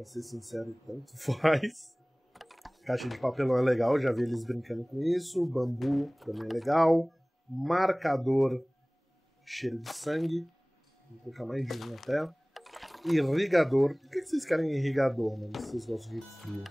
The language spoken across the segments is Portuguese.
Pra ser sincero, tanto faz. Caixa de papelão é legal, já vi eles brincando com isso. Bambu também é legal. Marcador cheiro de sangue. Vou colocar mais de um até. Irrigador. Por que vocês querem irrigador, mano? Vocês gostam de frio.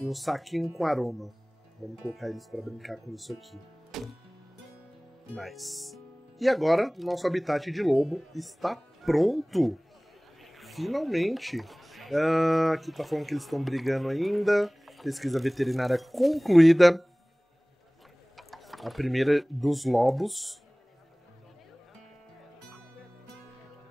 E um saquinho com aroma. Vamos colocar eles para brincar com isso aqui. Nice. E agora, nosso habitat de lobo está pronto. Finalmente. Uh, aqui tá falando que eles estão brigando ainda. Pesquisa veterinária concluída. A primeira dos lobos.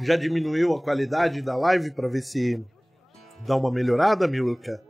Já diminuiu a qualidade da live para ver se dá uma melhorada, Milka?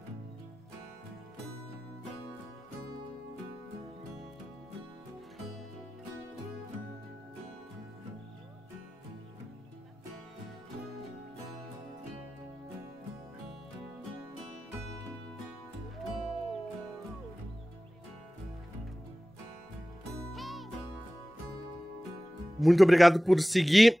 Muito obrigado por seguir.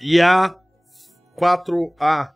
E a 4A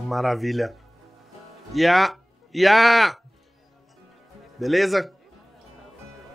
Maravilha. E a. E a. Beleza?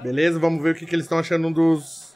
Beleza, vamos ver o que, que eles estão achando dos.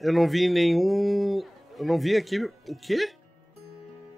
Eu não vi nenhum. Eu não vi aqui. O quê?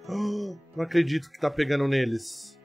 Não acredito que tá pegando neles.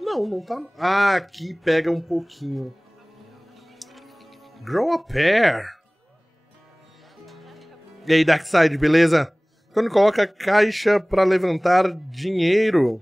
Não, não tá. Ah, aqui pega um pouquinho. Grow a pair. E aí, Darkseid, beleza? Quando coloca caixa para levantar dinheiro.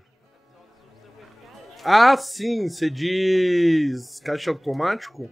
Ah, sim, você diz caixa automático?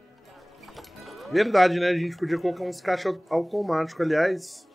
Verdade, né? A gente podia colocar uns caixa automático, aliás.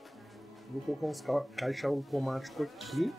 Vou colocar uns ca caixa automático aqui.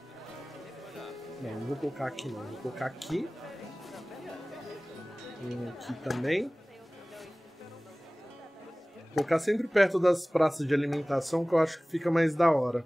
Não, não vou colocar aqui não. Vou colocar aqui. Um aqui também. Colocar sempre perto das praças de alimentação que eu acho que fica mais da hora.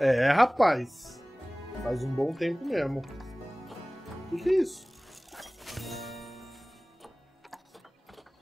É, rapaz. Faz um bom tempo mesmo. O que é isso?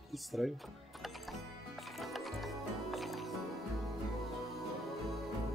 Que estranho.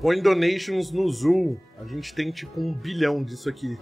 Põe donations no Zul. A gente tem tipo um bilhão disso aqui.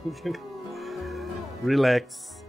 Relax.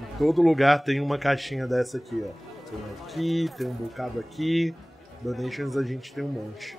Em todo lugar tem uma caixinha dessa aqui, ó. Tem aqui, tem um bocado aqui. Donations a gente tem um monte.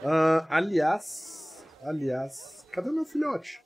Uh, aliás, aliás, cadê meu filhote?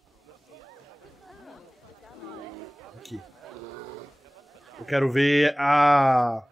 Eu quero ver a.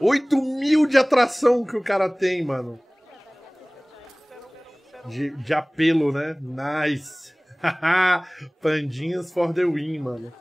8 mil de atração que o cara tem, mano. De, de apelo, né? Nice. Pandinhas for the win, mano.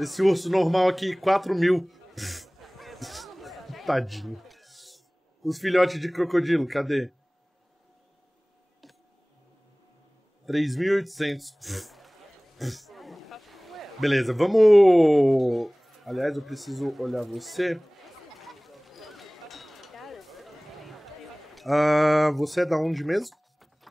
Esse urso normal aqui, 4 mil. Tadinho. Os filhotes de crocodilo, cadê? 3.800. Beleza, vamos... Aliás, eu preciso olhar você. Ah, você é da onde mesmo?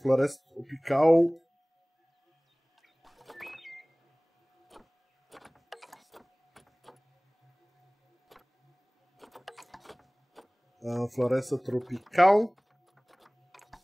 Floresta tropical. Ah, floresta tropical.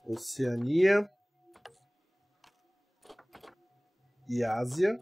Oceania. E Ásia.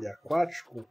E aquático.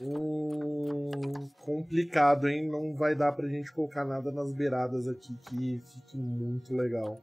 Hum, complicado, hein? Não vai dar pra gente colocar nada nas beiradas aqui que fique muito legal.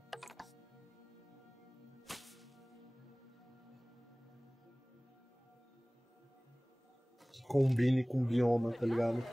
Que combine com o bioma, tá ligado?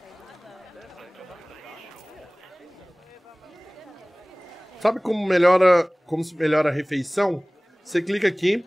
Sabe como melhora, como se melhora a refeição? Você clica aqui,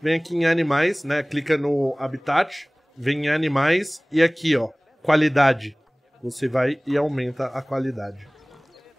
vem aqui em animais, né? Clica no habitat vem em animais e aqui, ó, qualidade. Você vai e aumenta a qualidade.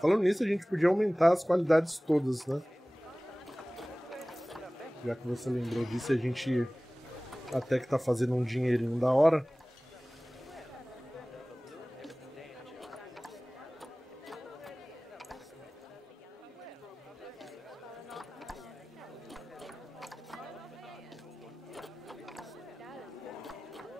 Falando nisso, a gente podia aumentar as qualidades todas, né? Já que você lembrou disso, a gente até que tá fazendo um dinheirinho da hora.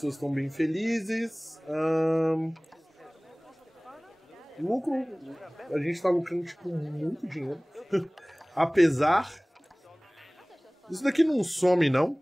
Pessoas estão bem felizes. Um... Lucro, a gente está lucrando tipo, muito dinheiro. Apesar. Isso daqui não some, não?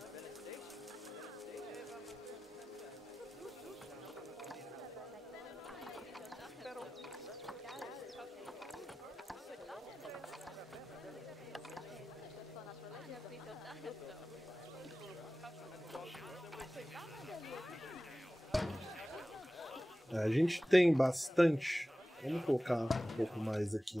A gente tem bastante. Vamos colocar um pouco mais aqui.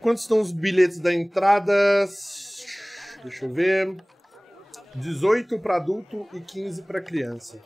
Quantos estão os bilhetes da entrada? Deixa eu ver. 18 para adulto e 15 para criança.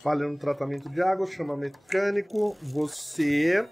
Falha no tratamento de água, chama mecânico. Você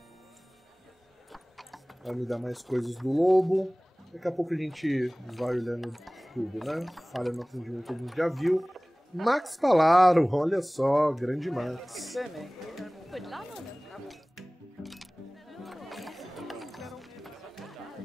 vai me dar mais coisas do lobo. Daqui a pouco a gente vai olhando tudo, né? Falha no atendimento a gente já viu. Max Palaro, olha só, grande Max.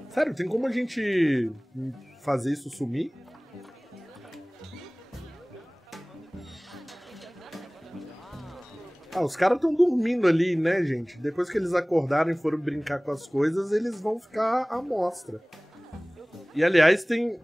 Sério, tem como a gente fazer isso sumir? Ah, os caras estão dormindo ali, né, gente? Depois que eles acordaram e foram brincar com as coisas, eles vão ficar à mostra. E aliás, tem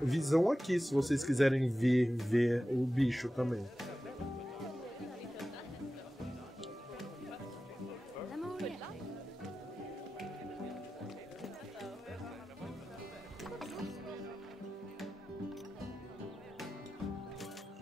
visão aqui, se vocês quiserem ver, ver o bicho também.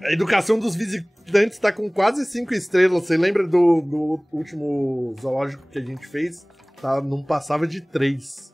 A educação dos visitantes está com quase 5 estrelas. Você lembra do, do último zoológico que a gente fez? Tá, não passava de 3.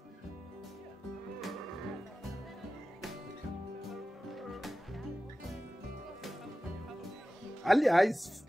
Aliás,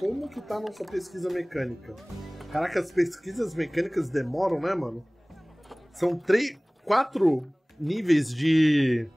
como que tá a nossa pesquisa mecânica? Caraca, as pesquisas mecânicas demoram, né, mano? São três, quatro níveis de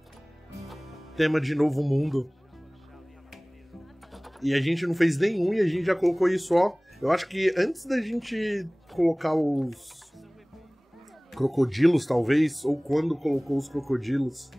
tema de novo mundo. E a gente não fez nenhum e a gente já colocou isso, ó. Eu acho que antes da gente colocar os crocodilos, talvez, ou quando colocou os crocodilos,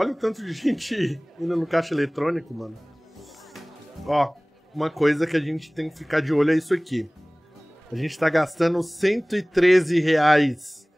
Olha o tanto de gente indo no caixa eletrônico, mano. Ó, uma coisa que a gente tem que ficar de olho é isso aqui. A gente tá gastando 113 reais.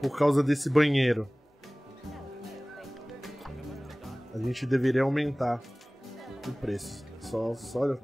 Por causa desse banheiro. a gente deveria aumentar o preço. Só, só,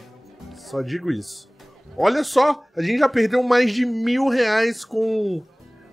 só digo isso. Olha só, a gente já perdeu mais de mil reais com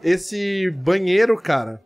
esse banheiro, cara.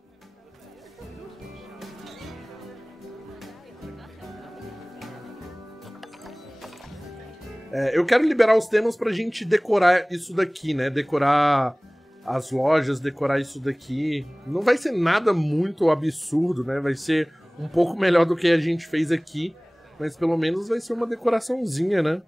É, eu quero liberar os temas pra gente decorar isso daqui, né? Decorar as lojas, decorar isso daqui. Não vai ser nada muito absurdo, né? Vai ser um pouco melhor do que a gente fez aqui. Mas pelo menos vai ser uma decoraçãozinha, né?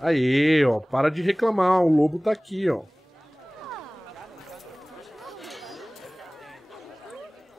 Aê, ó. Para de reclamar. O lobo tá aqui, ó.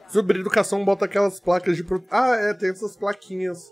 Sobre educação, bota aquelas placas de... Ah, é, tem essas plaquinhas.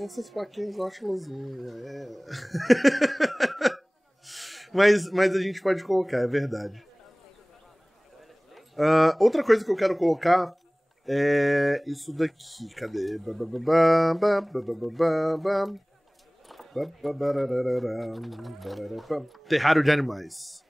Essas plaquinhas eu acho luzinha, é. mas, mas a gente pode colocar, é verdade. Uh, outra coisa que eu quero colocar é isso daqui. Cadê? Terrário de animais.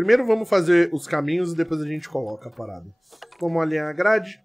Primeiro vamos fazer os caminhos e depois a gente coloca a parada. Vamos alinhar a grade.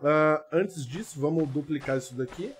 Uh, antes disso, vamos duplicar isso daqui.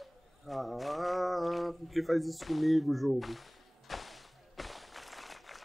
Ah, por que faz isso comigo, jogo?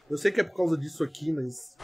Eu sei que é por causa disso aqui, mas...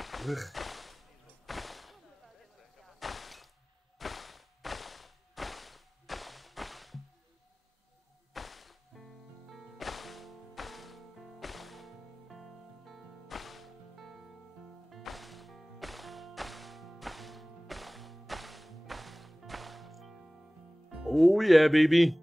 Oh yeah, baby.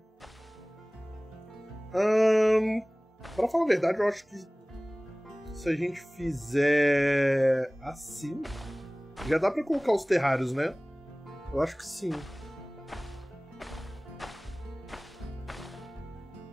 Um, pra falar a verdade, eu acho que se a gente fizer assim, já dá pra colocar os terrários, né? Eu acho que sim.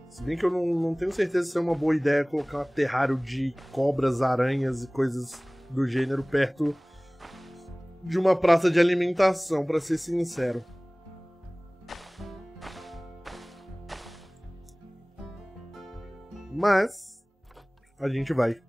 Se bem que eu não, não tenho certeza se é uma boa ideia colocar um terrário de cobras, aranhas e coisas do gênero perto de uma praça de alimentação, para ser sincero. Mas a gente vai.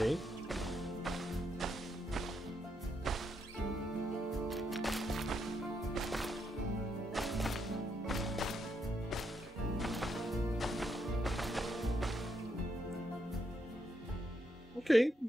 Ok.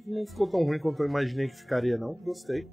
Não ficou tão ruim quanto eu imaginei que ficaria não, gostei.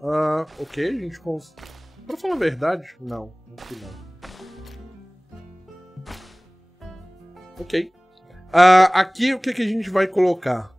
Uh, ok, a gente cons... Pra falar a verdade, não. Aqui não. Ok. Uh, aqui o que, que a gente vai colocar?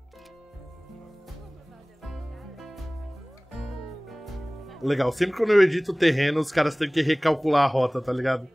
Legal, sempre quando eu edito o terreno, os caras têm que recalcular a rota, tá ligado?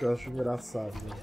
Eu acho engraçado, né?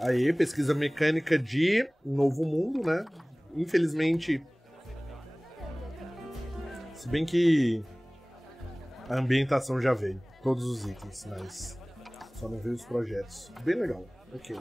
Aí, pesquisa mecânica de Novo Mundo, né? Infelizmente, se bem que a ambientação já veio. Todos os itens, mas só não veio os projetos. Bem legal. Ok.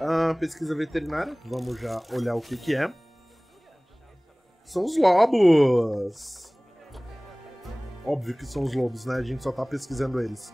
A pesquisa veterinária. Vamos já olhar o que que é. São os lobos! Óbvio que são os lobos, né? A gente só tá pesquisando eles.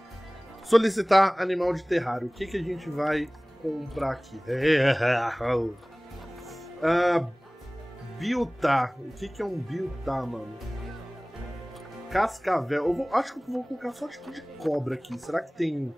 Solicitar animal de terrário. O que que a gente vai comprar aqui? uh, Biltar. O que que é um Biltar, mano? Cascavel. Eu vou, acho que eu vou colocar só tipo de cobra aqui. Será que tem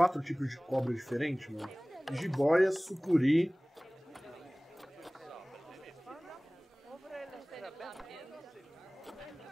quatro tipos de cobra diferentes, mano? Jiboia, sucuri.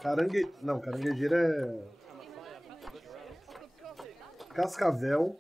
Carangue... Não, caranguejeira é... cascavel,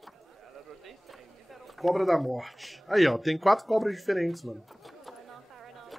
cobra da morte. Aí, ó, tem quatro cobras diferentes, mano.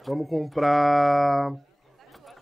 Vamos comprar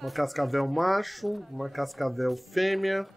uma cascavel macho, uma cascavel fêmea,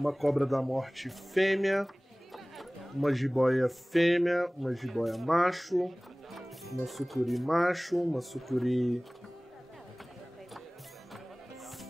uma cobra da morte fêmea, uma jiboia fêmea, uma jiboia macho, uma sucuri macho, uma sucuri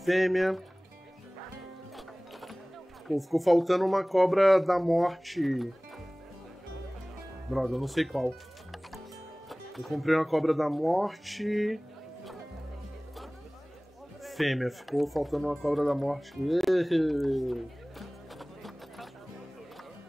fêmea. Pô, ficou faltando uma cobra da morte. Droga, eu não sei qual. Eu comprei uma cobra da morte. Fêmea, ficou faltando uma cobra da morte.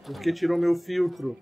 Por que tirou meu filtro?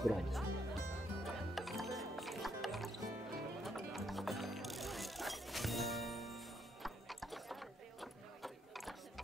Pronto.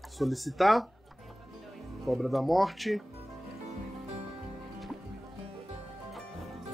Solicitar. Cobra da morte.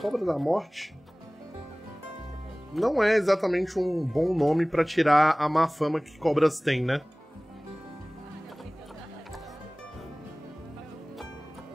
Cobra da morte não é exatamente um bom nome para tirar a má fama que cobras têm, né?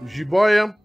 Jiboia.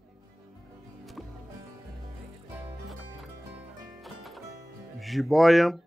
Jiboia.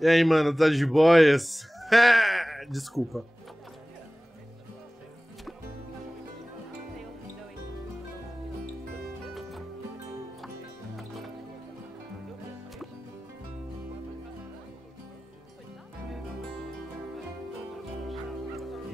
E aí, mano, tá de boias? Desculpa.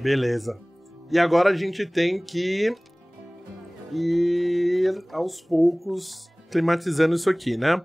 Beleza. E agora a gente tem que ir aos poucos climatizando isso aqui, né?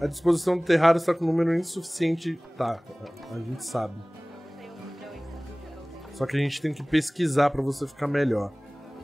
A disposição do terrário está com um número insuficiente. Tá, a gente sabe. Só que a gente tem que pesquisar para você ficar melhor.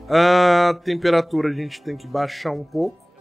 A temperatura a gente tem que baixar um pouco.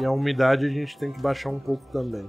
E a umidade a gente tem que baixar um pouco também.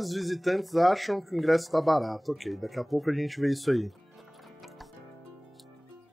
Vários visitantes acham que o ingresso está barato. Ok, daqui a pouco a gente vê isso aí.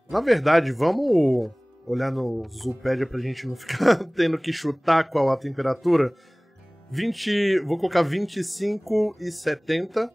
Na verdade, vamos olhar no Zoopedia pra gente não ficar tendo que chutar qual a temperatura. 20. Vou colocar 25 e 70.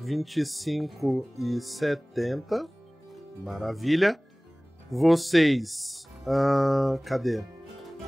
25 e 70. Maravilha. Vocês. Uh, cadê?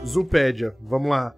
Zupédia, vamos lá.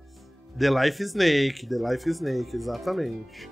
The Life Snake, The Life Snake, exatamente.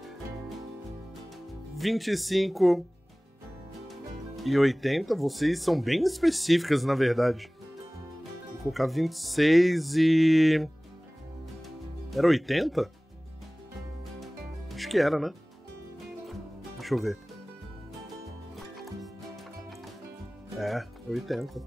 25 e 80, vocês são bem específicas, na verdade. Vou colocar 26 e. Era 80? Acho que era, né? Deixa eu ver. É, 80.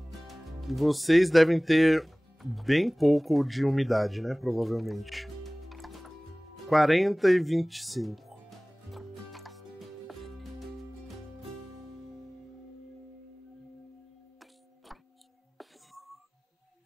E vocês devem ter bem pouco de umidade, né? Provavelmente. 40 e 25.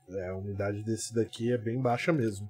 É, a umidade desse daqui é bem baixa mesmo.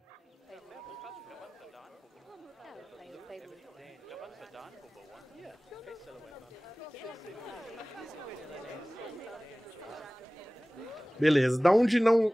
Beleza, da onde não...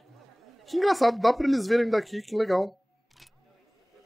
Que engraçado, dá pra eles verem daqui, que legal.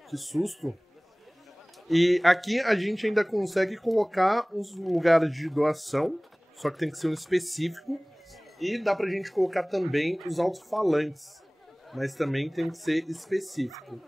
Que susto. E aqui a gente ainda consegue colocar os lugares de doação, só que tem que ser um específico. E dá pra gente colocar também os alto-falantes, mas também tem que ser específico.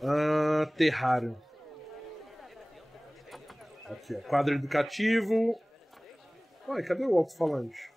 Ah, terrário. Aqui, ó. Quadro educativo. Ué, cadê o alto-falante?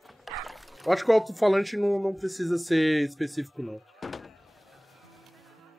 Eu acho que o alto-falante não, não precisa ser específico, não.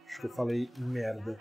Acho que eu falei merda.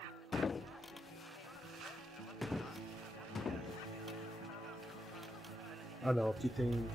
Ah, não. Aqui tem...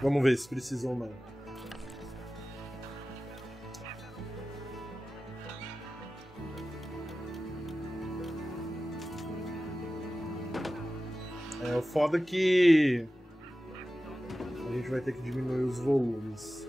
Vamos ver se precisa ou não. Foda que a gente vai ter que diminuir os volumes.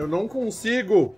Eu não consigo.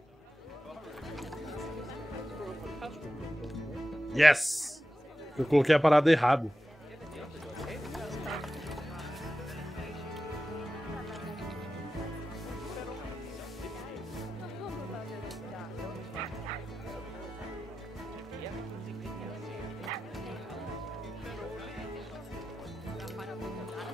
Yes! Eu coloquei a parada errado.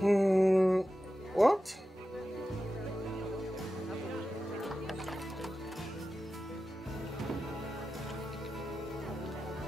Hmm, what?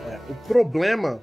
É, o problema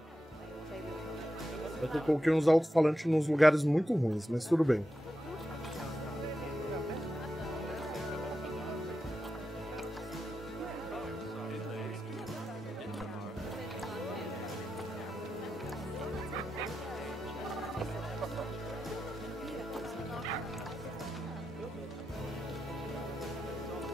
é que eu coloquei uns alto-falantes nos lugares muito ruins, mas tudo bem.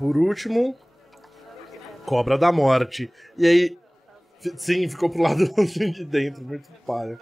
Por último, Cobra da Morte. E aí, sim, ficou pro lado de dentro, muito paia.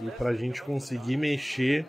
E pra gente conseguir mexer.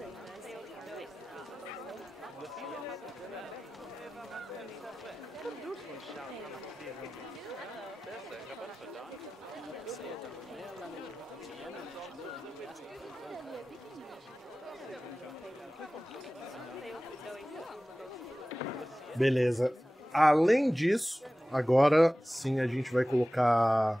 Beleza. Além disso, agora sim a gente vai colocar.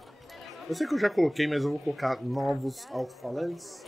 Eu sei que eu já coloquei, mas eu vou colocar novos alto-falantes.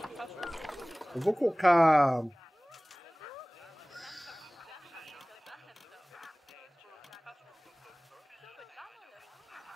Eu vou colocar.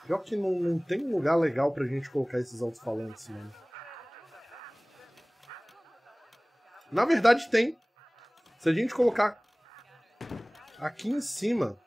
Pior que não, não tem lugar legal pra gente colocar esses alto-falantes, mano. Na verdade tem. Se a gente colocar aqui em cima,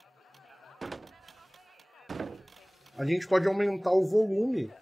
a gente pode aumentar o volume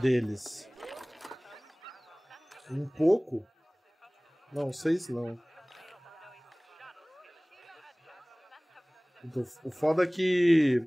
deles. Um pouco. Não, seis não. Então, O foda é que.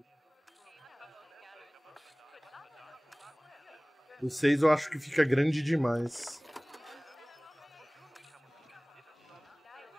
O 6 eu acho que fica grande demais.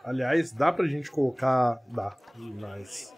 Aliás, dá pra gente colocar. Dá, mas.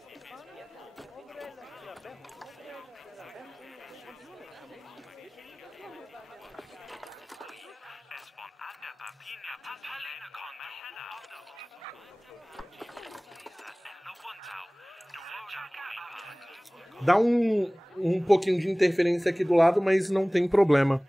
Dá um, um pouquinho de interferência aqui do lado, mas não tem problema.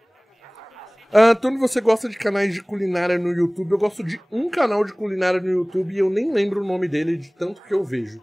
Ah, Tony, você gosta de canais de culinária no YouTube? Eu gosto de um canal de culinária no YouTube e eu nem lembro o nome dele de tanto que eu vejo.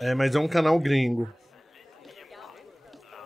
É, mas é um canal gringo.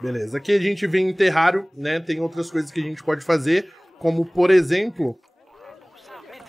Beleza. Aqui a gente vê em terrário, né? Tem outras coisas que a gente pode fazer, como por exemplo.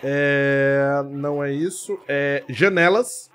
É... Não é isso. É janelas.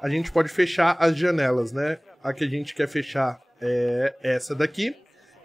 A gente pode fechar as janelas, né? a que a gente quer fechar é essa daqui.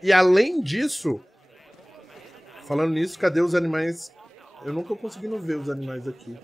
E além disso, falando nisso, cadê os animais? Eu tô conseguindo ver os animais aqui.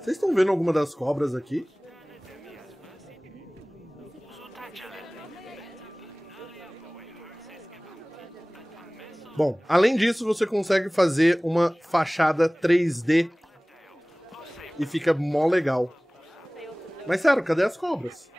Vocês estão vendo alguma das cobras aqui? Bom, além disso, você consegue fazer uma fachada 3D e fica mó legal. Mas sério, cadê as cobras?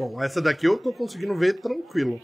Bom, essa daqui eu tô conseguindo ver tranquilo.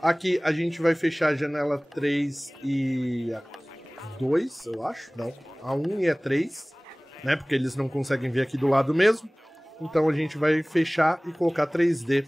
Aqui a gente vai fechar a janela 3 e a 2, eu acho. Não, a 1 e a 3, né? Porque eles não conseguem ver aqui do lado mesmo. Então a gente vai fechar e colocar 3D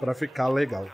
para ficar legal.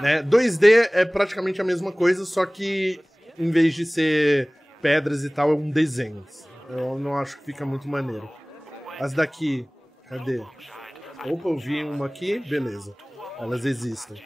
Né? 2D é praticamente a mesma coisa, só que em vez de ser pedras e tal, é um desenho. Eu não acho que fica muito maneiro. As daqui, cadê? Opa, eu vi uma aqui, beleza. Elas existem.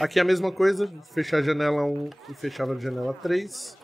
Aqui é a mesma coisa, fechar a janela 1 e fechar a janela 3.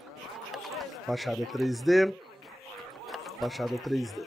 Fachada 3D. Fachada 3D.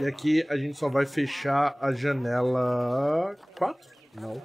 E aqui a gente só vai fechar a janela 4? Não.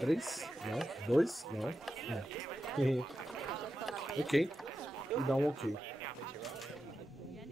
3? Não. 2? Não. Não. ok. E dá um ok.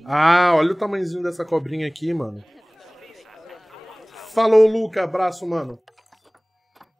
Ah, olha o tamanhozinho dessa cobrinha aqui, mano. Falou, Luca. Abraço, mano.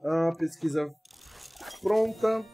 Ah, pesquisa pronta.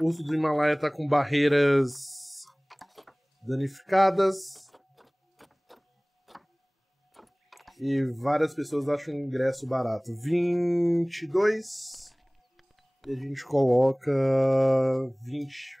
O urso do Himalaia tá com barreiras danificadas. E várias pessoas acham o ingresso barato. 22. E a gente coloca 20.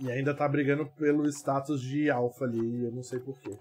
E ainda tá brigando pelo status de alfa ali, eu não sei porquê.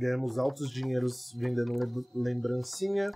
Ganhamos altos dinheiros vendendo lembrancinha.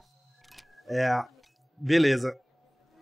É, beleza.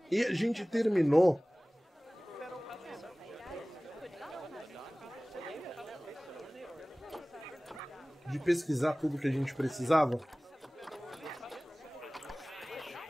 E a gente terminou de pesquisar tudo que a gente precisava?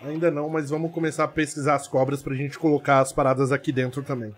Ainda não, mas vamos começar a pesquisar as cobras pra gente colocar as paradas aqui dentro também.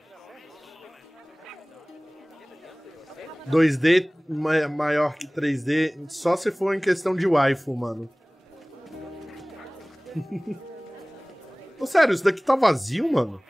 2D maior que 3D, só se for em questão de waifu, mano. Ô, sério, isso daqui tá vazio, mano?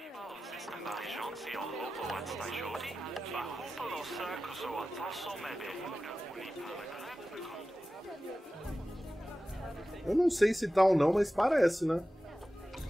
Eu não sei se tá ou não, mas parece, né?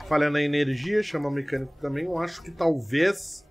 Falha na energia, chama mecânico também. Eu acho que talvez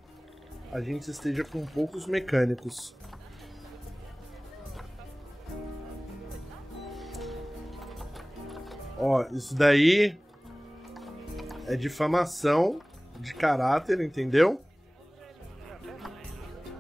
a gente esteja com poucos mecânicos. Ó, isso daí é difamação de caráter, entendeu?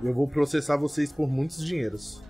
Eu vou processar vocês por muitos dinheiros.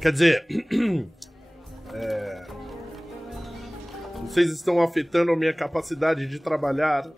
Quer dizer, É... Vocês estão afetando a minha capacidade de trabalhar.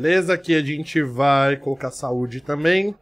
Beleza, aqui a gente vai colocar saúde também.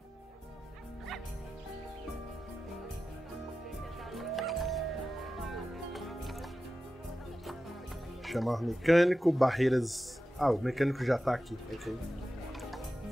Chamar mecânico, barreiras... Ah, o mecânico já tá aqui.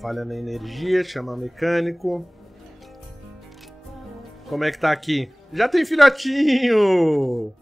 Falha na energia, chamar mecânico. Como é que tá aqui? Já tem filhotinho!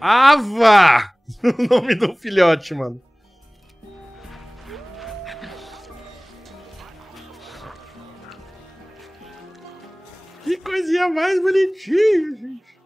Ava! o nome do filhote, mano. Coisinha mais bonitinha, gente.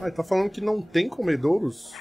Ah, tá falando que não tem comedouros?